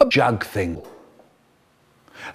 A jug thing.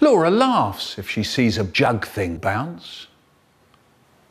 Laura laughs if she sees a jug thing bounce.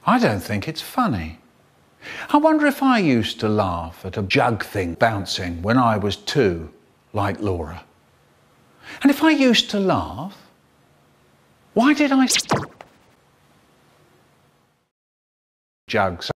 I don't think it's funny. I wonder if I used to laugh at a jug thing bouncing when I was two, like Laura. And if I used to laugh, why did I jugs?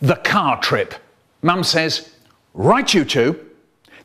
The car trip. Mum says, Right, you two,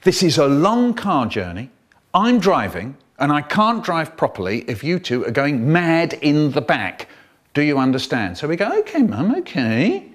this is a long car journey. I'm driving, and I can't drive properly if you two are going mad in the back. Do you understand? So we go, okay, mum, okay.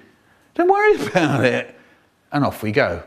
Don't worry about it. And off we go.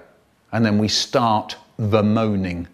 And then we start the moaning.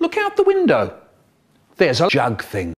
Look out the window. There's a jug thing.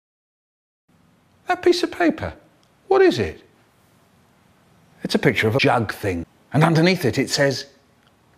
That piece of paper, what is it? It's a picture of a jug thing. And underneath it, it says,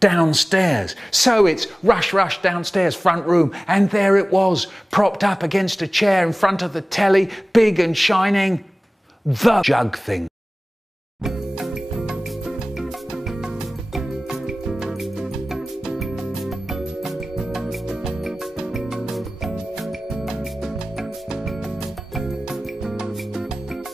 downstairs. So it's rush, rush downstairs, front room. And there it was, propped up against a chair in front of the telly, big and shining. The jug thing.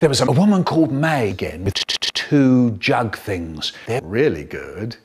There was a woman called May again with two jug things. They're really good.